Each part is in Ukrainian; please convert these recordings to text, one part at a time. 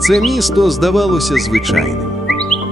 Це місто здавалося звичайним.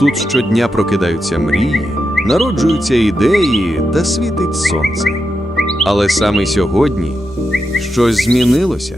Тут щодня прокидаються мрії, народжуються ідеї та світить сонце. Але саме сьогодні щось змінилося.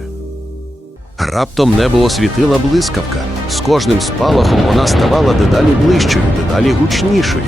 Раптом небо освітила блискавка. З кожним спалахом вона ставала дедалі ближчою, дедалі гучнішою.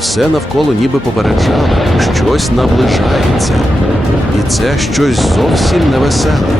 Все навколо ніби попереджало, щось наближається. І це щось зовсім невеселе.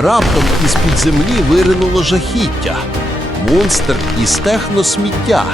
Раптом із-під землі виринуло жахіття. Монстр із техносміття.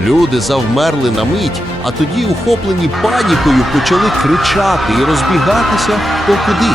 Люди завмерли на мить, а тоді, ухоплені панікою, почали кричати і розбігатися хто куди.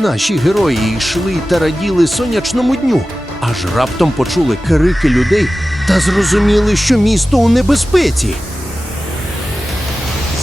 Наші герої йшли та раділи сонячному дню, аж раптом почули крики людей та зрозуміли, що місто у небезпеці.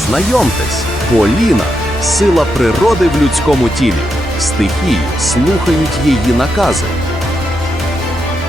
Знайомтесь, Поліна сила природи в людському тілі. Стихії слухають її накази.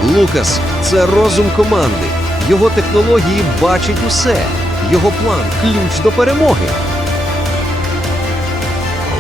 Лукас це розум команди. Його технології бачать усе. Його план ключ до перемоги.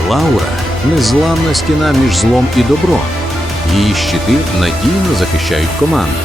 Лаура незламна стіна між злом і добром. Її щити надійно захищають команду.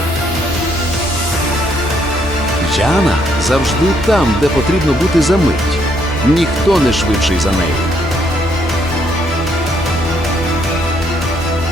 Яна завжди там, де потрібно бути за мить. Ніхто не швидший за нею.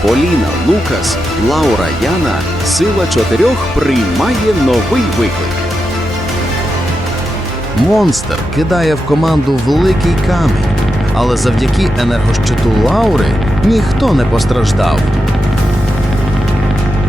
Поліна, Лукас, Лаура, Яна сила чотирьох приймає новий виклик. Монстр кидає в команду великий камінь, але завдяки енергощиту Лаури ніхто не постраждав.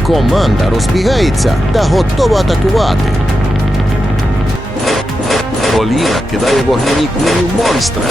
Команда розбігається та готова атакувати. Поліна кидає вогняні кулі в монстра.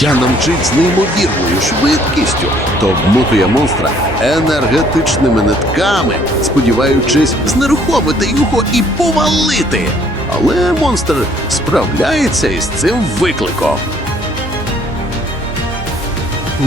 Я навчить з неймовірною швидкістю то вмутує монстра енергетичними нитками, сподіваючись знерухомити його і повалити. Але монстр справляється із цим викликом.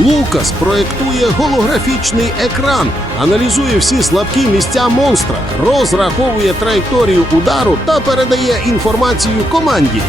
Лукас проєктує голографічний екран, аналізує всі слабкі місця монстра, розраховує траєкторію удару та передає інформацію команді.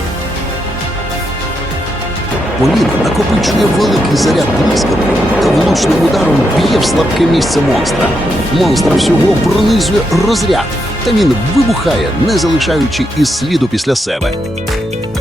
Поліна накопичує великий заряд блискавки та влучним ударом б'є в слабке місце монстра. Монстра всього пронизує розряд, та він вибухає, не залишаючи і сліду після себе.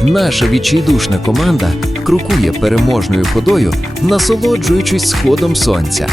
Наша відчайдушна команда крокує переможною ходою, насолоджуючись сходом сонця.